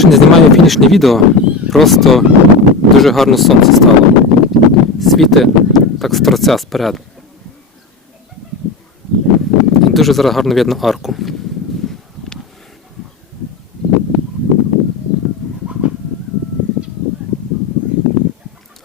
сьогоднішнє відео просто дуже гарно сонце стало. Світи так з торця спереду. І дуже зараз гарно видно арку.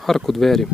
Арку двері.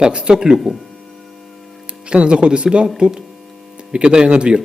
Так, з цього клюку. Член заходить сюди, тут викидає на двір.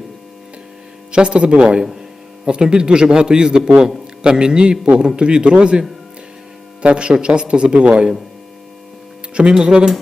Часто забиває. Автомобіль дуже багато їздить по кам'яній, по ґрунтовій дорозі, так що часто забиває. Що ми йому зробимо?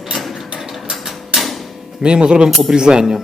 Ми йому зробимо обрізання.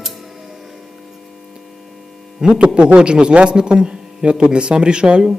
Ну, то погоджено з власником, я тут не сам рішаю.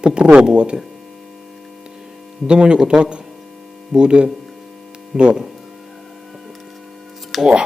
Попробувати. Думаю, отак буде добре. О!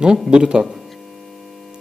Ну, буде так.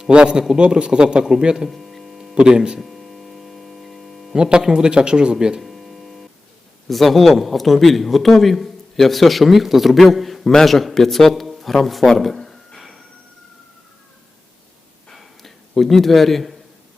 Власнику добре, сказав так робити. Подивимося. Ну, так йому буде тягше вже зробити. Загалом автомобіль готовий. Я все, що міг, то зробив в межах 500 грам фарби. Одні двері,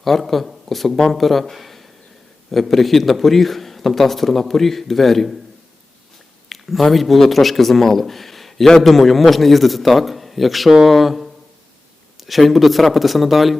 арка, косок бампера, перехід на поріг, там та сторона поріг, двері. Навіть було трошки замало. Я думаю, можна їздити так, якщо ще він буде царапатися надалі.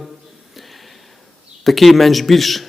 Такий менш-більш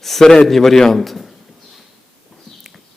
середній варіант,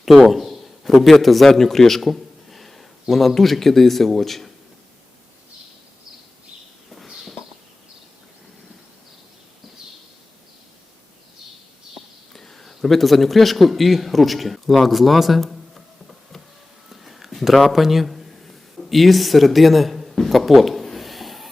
то робити задню кришку, вона дуже кидається в очі. Робити задню кришку і ручки. Лак злазе, драпані і з середини капот.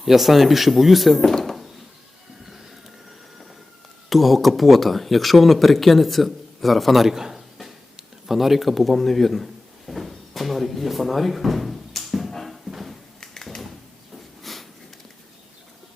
Я саме більше боюся того капота. Якщо воно перекинеться. Зараз фонарик. Фонарика, бо вам не видно. Фонарик є фонарик.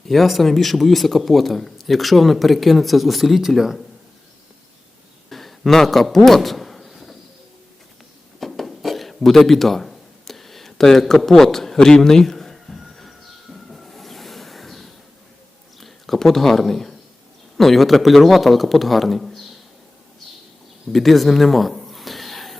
Я саме більше боюся капота. Якщо воно перекинеться з усилителя на капот, буде біда. Та як капот рівний, капот гарний. Ну, його треба полірувати, але капот гарний. Біди з ним нема.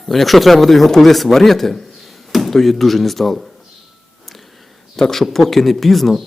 Ну, якщо треба буде його колись варити, то є дуже нездало. Так що, поки не пізно,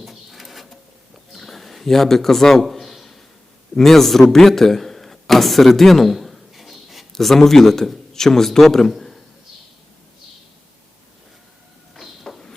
я би казав не зробити, а середину замовілити чимось добрим.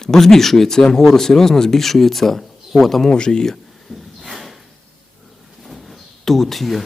Бо збільшується, я вам говорю серйозно, збільшується. О, там вже є. Тут є.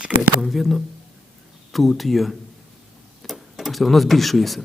Чекайте, вам видно? Тут є. Ось воно збільшується.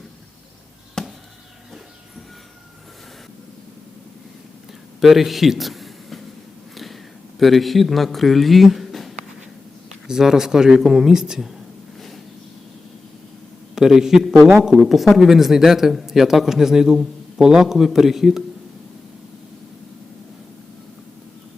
Перехід. Перехід на крилі. Зараз скажу в якому місці. Перехід по лаковий. По фарбі ви не знайдете, я також не знайду. По лаковий перехід.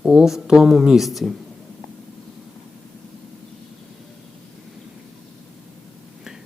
О в тому місці.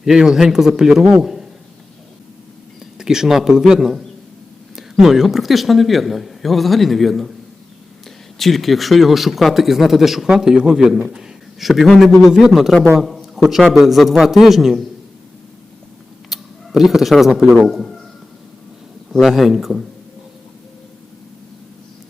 Я його легенько заполірував. Такий ще напил видно. Ну, його практично не видно. Його взагалі не видно. Тільки якщо його шукати і знати, де шукати, його видно. Щоб його не було видно, треба хоча б за два тижні приїхати ще раз на поліровку. Легенько.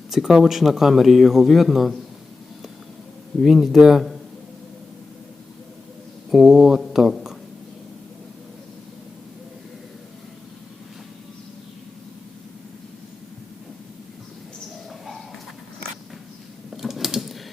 Цікаво, чи на камері його видно. Він йде отак.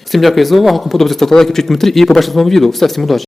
Всім дякую за увагу. Кому подобається, ставте лайки, пишіть коментарі і побачите в новому відео. Все, всім удачі!